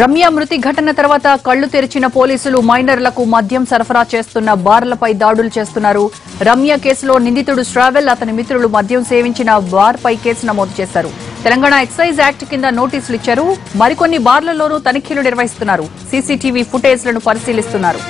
రమ్య మృతి ఘటన తర్వాత కళ్ళు తెరిచిన పోలీసులు మైనర్లకు మద్యం సరఫరా చేస్తున్న బార్లపై దాడులు చేస్తున్నారు. రమ్య కేసులో నిందితుడు శ్రావెల్ అతని మిత్రులు మద్యం సేవించిన బార్పై కేసు నమోదు చేశారు. తెలంగాణ ఎక్సైజ్ యాక్ట్ కింద నోటీసులు ఇచ్చారు. మరికొన్ని బార్లలోనూ తనిఖీలు నిర్వహిస్తున్నారు. సీసీటీవీ ఫుటేజ్లను పరిశీలిస్తున్నారు.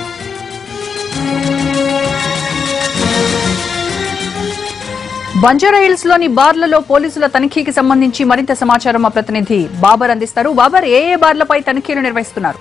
బంజారాహిల్స్లోని బార్లలో పోలీసుల తనిఖీకి సంబంధించి మరింత సమాచారం మా ప్రతినిధి బాబర్ అందిస్తారు. బాబర్ ఏ ఏ బార్లపై తనిఖీలు నిర్వహిస్తున్నారు?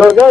రోజు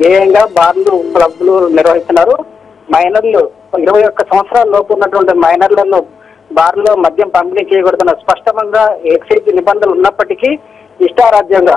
ధ్యేయంగా బార్లు క్లబ్లు నిర్వహిస్తున్నారు. మైనర్లు ఇరవై ఒక్క సంవత్సరాల లోపు ఉన్నటువంటి మైనర్లను బార్లో మద్యం పంపిణీ చేయకూడదన్న స్పష్టంగా ఎక్సైజ్ నిబంధనలు ఉన్నప్పటికీ ఇష్టారాజ్యంగా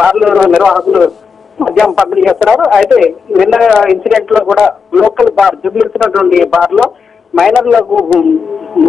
బార్లు నిర్వాహకులు మద్యం పంపిణీ చేస్తున్నారు. అయితే నిన్న ఇన్సిడెంట్లో కూడా లోకల్ బార్ జుబిలిస్తున్నటువంటి బార్లో మైనర్లకు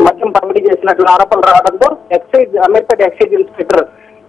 మద్యం పంపిణీ చేసినట్లు ఆరోపణలు రావడంతో excise Ameerpet excise inspector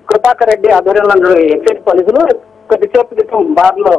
Krupakar Reddy ఆధ్వర్యంలో ఎక్సైజ్ పోలీసులు కొద్దిసేపు క్రితం బార్లో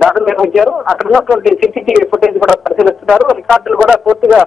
దాడులు నిర్వహించారు. అక్కడ ఉన్నటువంటి సీసీటీవీ ఫుటేజ్ కూడా పరిశీలిస్తున్నారు. రికార్డులు కూడా పూర్తిగా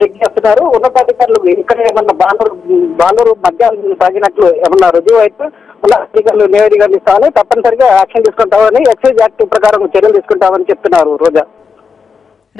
చెక్ చేస్తున్నారు. ఉన్నతాధికారులు ఇక్కడ ఏమన్నా బాలూరు బాలూరు మద్యాలు తాగినట్లు ఏమన్నా రుజువు అయితే అధికారులు అధికారులు నివేదికలు ఇస్తామని తప్పనిసరిగా యాక్షన్ తీసుకుంటామని ఎక్సైజ్ యాక్ట్ ప్రకారం చర్యలు తీసుకుంటామని చెప్తున్నారు రోజా.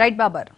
రైట్ బాబర్.